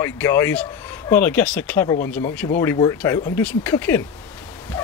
Right guys, well I guess the clever ones amongst you have already worked out I'm going to do some cooking.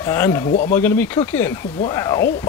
And what am I going to be cooking? Well,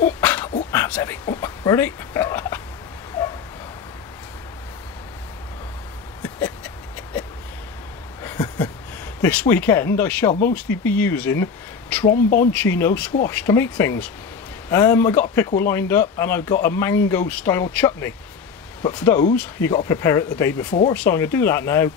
oh, oh that's heavy. Oh, ready? this weekend I shall mostly be using tromboncino squash to make things. Um, I've got a pickle lined up and I've got a mango style chutney. But for those, you've got to prepare it the day before, so I'm going to do that now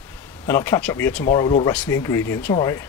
and I'll catch up with you tomorrow with all the rest of the ingredients, alright?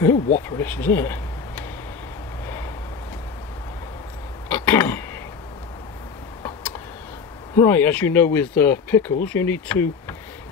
whopper this, isn't it? Right, as you know with uh, pickles, you need to,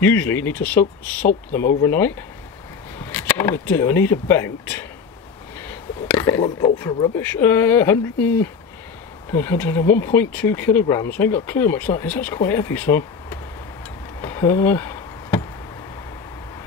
usually you need to soak, salt them overnight. So I'm going to do, I need about, one bowl for rubbish, uh, 100 and, 1.2 kilograms. I ain't got a clue how much that is, that's quite heavy, so, uh,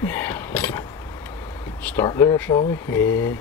yeah start there, shall we? Yeah.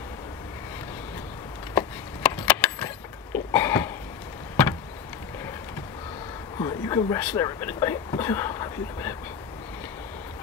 Can rest there a minute, mate. Have you in a minute.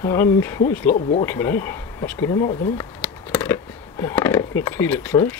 And, oh, there's a lot of water coming out. That's good or not, I don't know. I'm going to peel it first.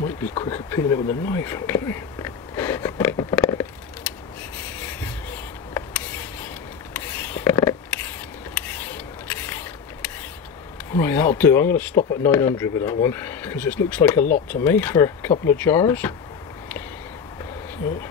Might be quicker peeling it with a knife, okay. Right, that'll do. I'm going to stop at 900 with that one because it looks like a lot to me for a couple of jars. So.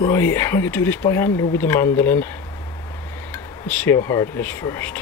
Right, I'm going to do this by hand or with the mandolin. Let's see how hard it is first.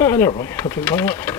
Ah, never mind, I'll do it like that.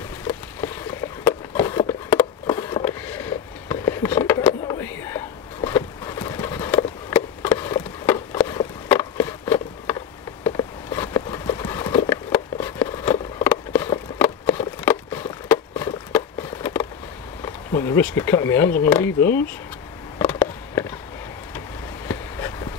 At the risk of cutting my hands, I'm going to leave those.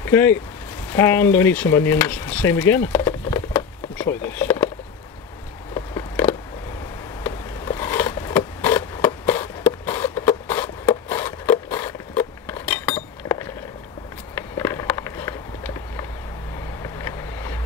Okay, and we need some onions, same again. We'll try this.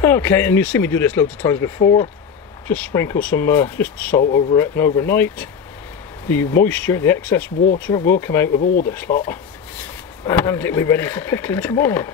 Okay, and you've seen me do this loads of times before. Just sprinkle some uh, just salt over it and overnight the moisture, the excess water will come out of all this lot and it'll be ready for pickling tomorrow.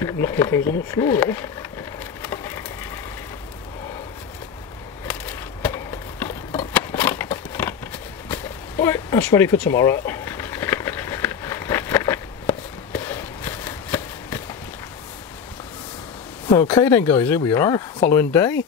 Keep knocking things on the floor eh? Right, that's ready for tomorrow. Okay then guys, here we are, following day.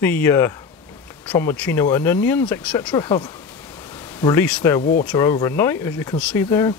The uh, and onions etc have release their water overnight as you can see there.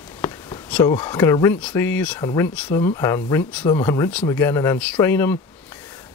So I'm going to rinse these and rinse them and rinse them and rinse them again and then strain them.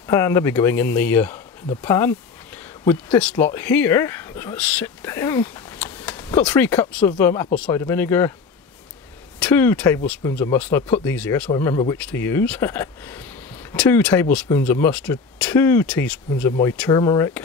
And they'll be going in the uh, in the pan. With this lot here let's sit down. Got three cups of um, apple cider vinegar two tablespoons of mustard. I put these here so I remember which to use. Two tablespoons of mustard two teaspoons of my turmeric.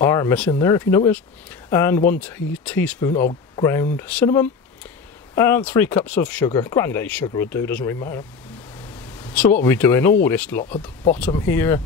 Are missing there if you notice and one tea teaspoon of ground cinnamon and three cups of sugar. Granulated sugar will do doesn't really matter. So what we're doing? All this lot at the bottom here.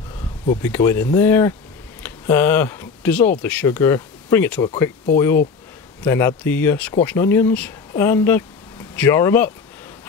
Will be going in there. Uh, dissolve the sugar bring it to a quick boil then add the uh, squash and onions and uh, jar them up.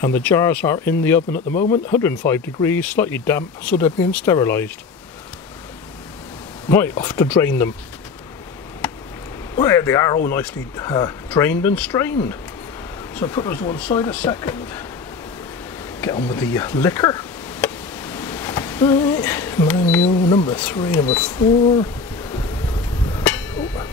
And the jars are in the oven at the moment 105 degrees slightly damp so they're being sterilized right off to drain them there they are all nicely uh, drained and strained. So put those to one side a second. Get on with the uh, liquor. Right, manual number three, number four.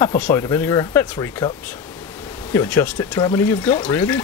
apple cider vinegar, about three cups. You adjust it to how many you've got, really.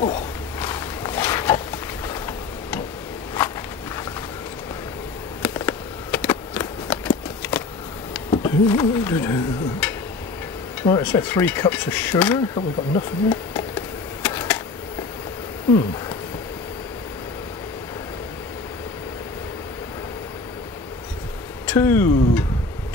Oh. Right, so three cups of sugar. Have we got enough in there? Hmm. Two,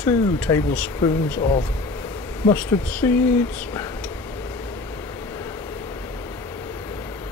two tablespoons of mustard seeds.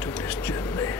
Do this gently.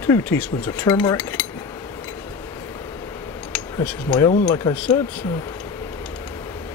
Two teaspoons of turmeric. This is my own, like I said, so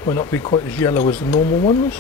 might not be quite as yellow as the normal ones.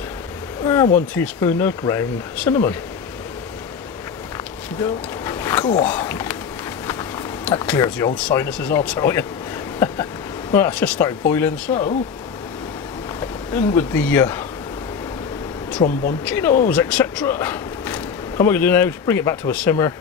And one teaspoon of ground cinnamon. Go. Cool. That clears the old sinuses, I'll tell you. well, that's just started boiling, so in with the uh, tromboncinos, etc. And what we're going to do now is bring it back to a simmer,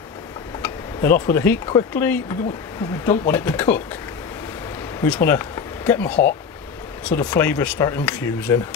and off with the heat quickly, because we don't want it to cook. We just want to get them hot so the flavours start infusing.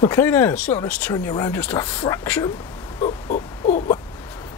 Okay then, so let's turn you around just a fraction. Oh, oh, oh.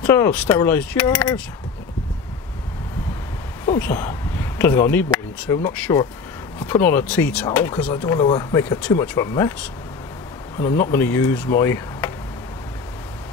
So, sterilised jars. i Don't think I'll need more than two, I'm not sure. I'll put on a tea towel because I don't want to uh, make a, too much of a mess and I'm not going to use my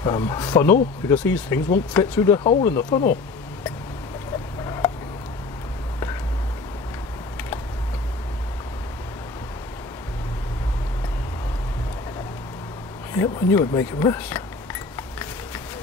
um, funnel because these things won't fit through the hole in the funnel. Yep, I knew I'd make a mess.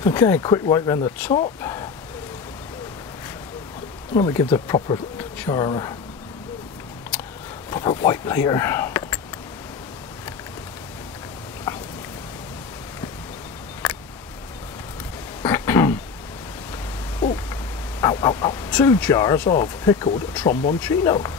Okay, quick wipe around the top. Let me give the proper jar a proper wipe later. Two jars of pickled tromboncino.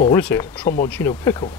Or is it tromboncino pickle?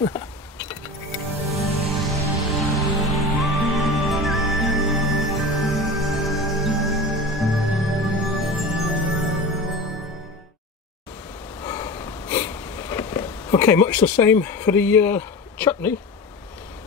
okay, much the same for the uh, chutney.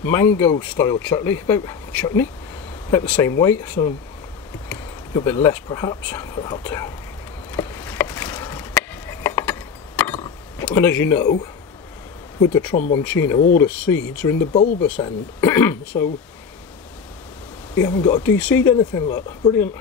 Mango style chutney, about chutney, about the same weight, so a little bit less perhaps, but that'll do. And as you know, with the tromboncino, all the seeds are in the bulbous end, so you haven't got to de-seed anything, look, brilliant.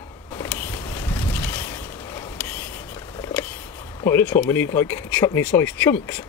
Well, this one we need like chutney sized chunks,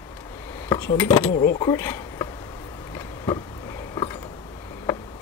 so a little bit more awkward.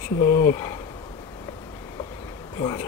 So, Right,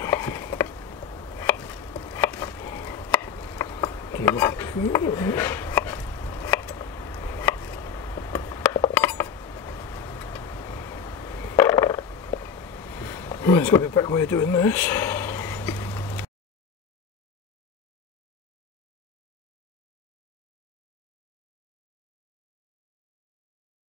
it's got to be a better way of doing this.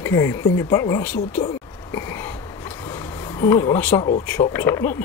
Okay, bring it back when that's all done. Alright, well that's that all chopped up then.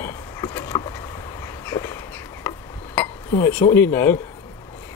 Right, so what we need now,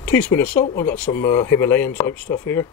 teaspoon of salt, I've got some uh, Himalayan type stuff here,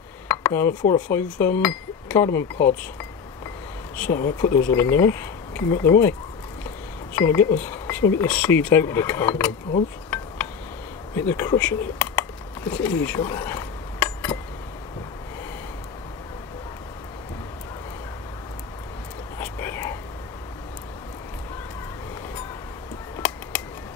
and four or five um, cardamom pods. So I'll put those all in there, keep them out of the way. So I'll get I'll get the seeds out of the cardamom pods, make the crushing it, make it easier.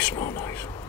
smell nice.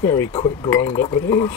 Very quick grind up it is.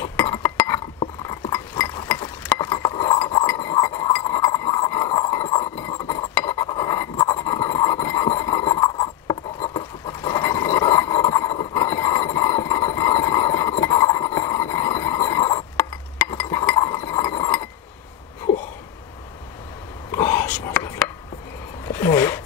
Ah,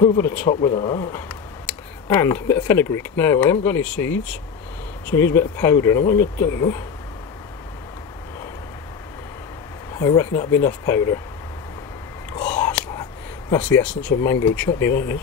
over the top with that. And a bit of fenugreek. Now I haven't got any seeds so I use a bit of powder. And I'm going to do, I reckon that'll be enough powder. Oh, that's, that's the essence of mango chutney, that is.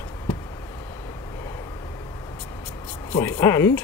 Right, and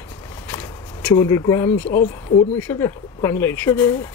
200 grams of ordinary sugar, granulated sugar.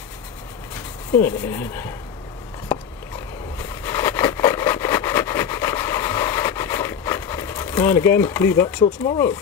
And again leave that till tomorrow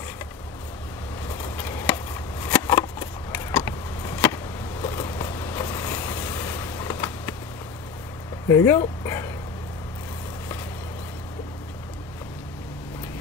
there you go.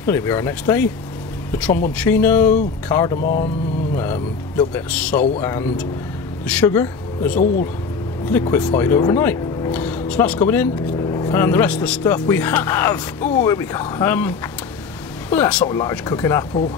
And here we are next day. The tromboncino, cardamom, a um, little bit of salt and the sugar is all liquefied overnight. So that's going in. And the rest of the stuff we have. Oh here we go. Um, well, that's sort of large cooking apple,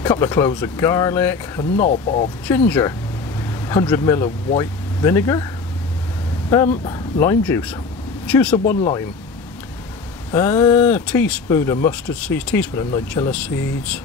a couple of cloves of garlic, a knob of ginger, 100ml of white vinegar, um, lime juice, juice of one lime, a teaspoon of mustard seeds, teaspoon of nigella seeds,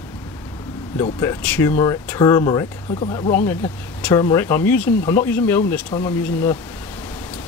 a little bit of turmeric, turmeric, I got that wrong again, turmeric, I'm using, I'm not using my own this time, I'm using the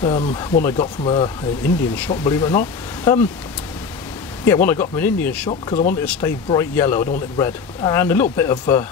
um, one I got from a, an Indian shop, believe it or not. Um, yeah, one I got from an Indian shop because I want it to stay bright yellow, I don't want it red. And a little bit of uh,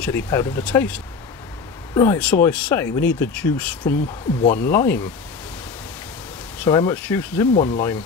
chili powder to taste. Right, so I say we need the juice from one lime. So how much juice is in one lime?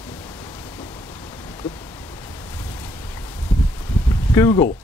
Google,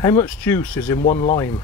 how much juice is in one lime?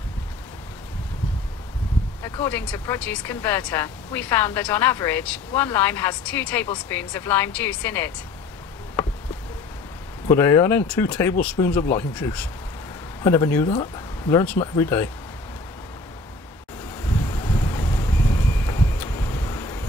According to Produce Converter, we found that on average, one lime has two tablespoons of lime juice in it. Put a and then two tablespoons of lime juice. I never knew that. Learn something every day.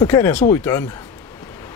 Okay, that's all we've done.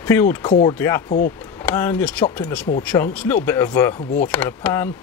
Peeled, cored the apple and just chopped it into small chunks. A little bit of uh, water in a pan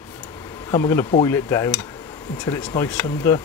and we're going to boil it down until it's nice and uh,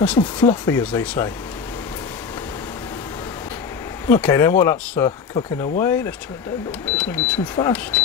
nice and fluffy as they say. Okay then, while that's uh, cooking away, let's turn it down a little bit, it's going too fast.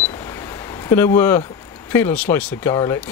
Going to uh, peel and slice the garlic.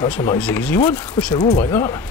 That's a nice easy one. Wish they were all like that.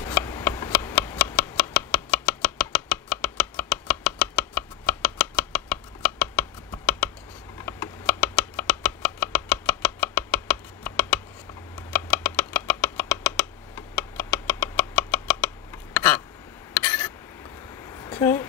Okay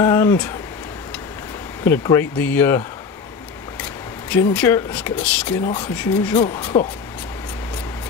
and I'm going to grate the uh, ginger. Let's get the skin off as usual. Oh,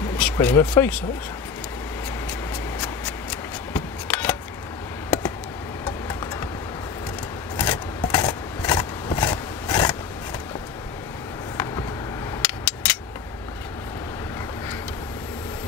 I'm spreading my face out.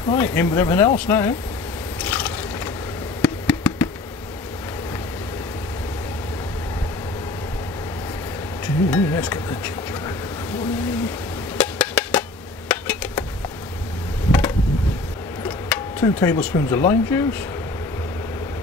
Right, in with everything else now. Let's get the ginger out of the way. Two tablespoons of lime juice,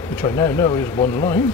which I now know is one lime.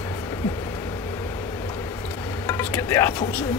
Let's get the apples in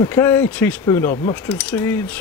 Okay, teaspoon of mustard seeds,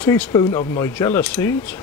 teaspoon of nigella seeds,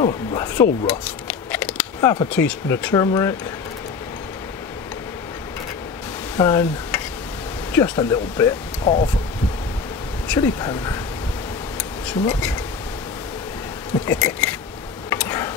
Oh, rough. It's all rough. Half a teaspoon of turmeric. And just a little bit of chili powder. Too much.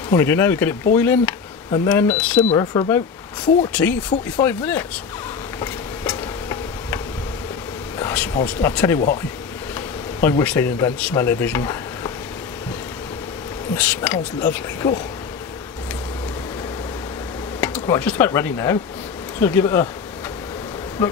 what we do now is get it boiling and then simmer for about 40, 45 minutes. Gosh, I'll tell you what, I wish they'd invent smell-o-vision. Smells lovely. Cool. Right, just about ready now. Just to give it a,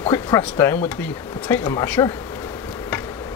quick press down with the potato masher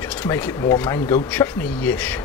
just to make it more mango chutney-ish.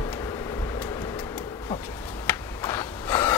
Okay.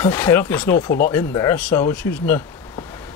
okay, I think there's an awful lot in there, so I was using a,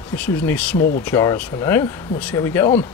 just using these small jars for now. We'll see how we get on.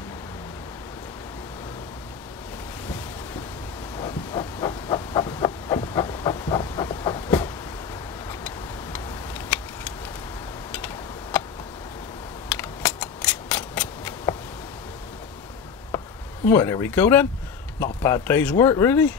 Well, there we go then. Not a bad day's work, really.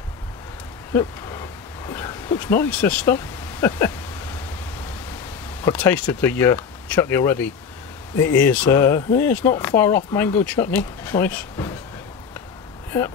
Look, looks nice, this stuff. I've tasted the uh, chutney already. It is, uh, it's not far off mango chutney. Nice. Yep.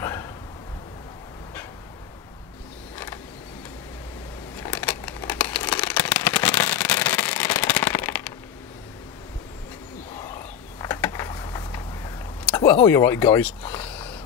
Well, you're right, guys.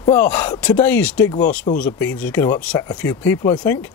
Well, today's Digwell Spills of Beans is going to upset a few people, I think.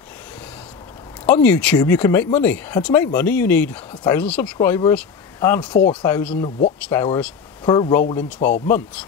On YouTube, you can make money, and to make money, you need a thousand subscribers and 4,000 watched hours per roll in 12 months.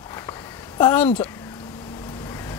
And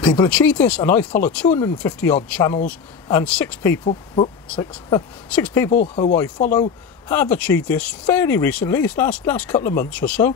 people achieve this, and I follow 250 odd channels, and six people, oh, six, six people who I follow have achieved this fairly recently, last last couple of months or so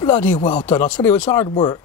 bloody well done. I'll tell you, it's hard work.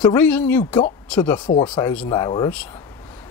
The reason you got to the 4,000 hours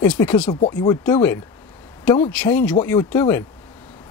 is because of what you were doing. Don't change what you were doing.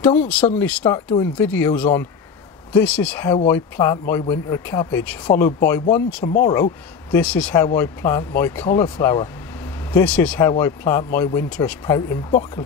Don't suddenly start doing videos on this is how I plant my winter cabbage, followed by one tomorrow, this is how I plant my cauliflower. This is how I plant my winter sprouting broccoli.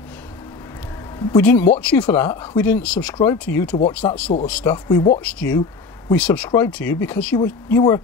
We didn't watch you for that. We didn't subscribe to you to watch that sort of stuff. We watched you we subscribed to you because you were you were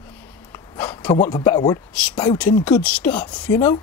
for want of a better word spouting good stuff you know?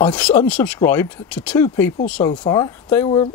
I've unsubscribed to two people so far. They were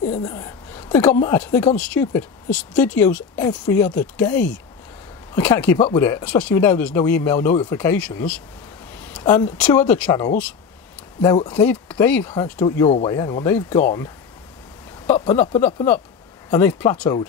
you know, they've gone mad. They've gone stupid. There's videos every other day. I can't keep up with it especially now there's no email notifications. And two other channels now they've they've had to do it your way hang on they've gone up and up and up and up and they've plateaued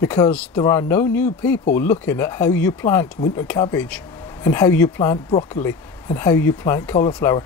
because there are no new people looking at how you plant winter cabbage and how you plant broccoli and how you plant cauliflower.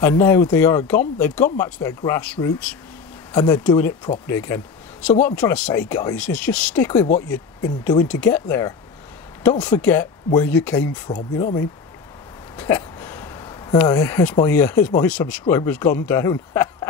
And now they are gone, they've gone back to their grassroots and they're doing it properly again. So, what I'm trying to say, guys, is just stick with what you've been doing to get there. Don't forget where you came from, you know what I mean? uh, as, my, uh, as my subscribers gone down.